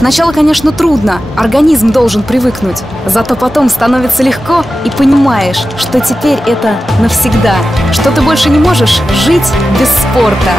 Сначала, конечно, трудно, организм должен привыкнуть. Зато потом становится легко и понимаешь, что теперь это навсегда. Что ты больше не можешь жить без спорта.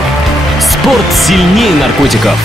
Спорт сильнее наркотиков.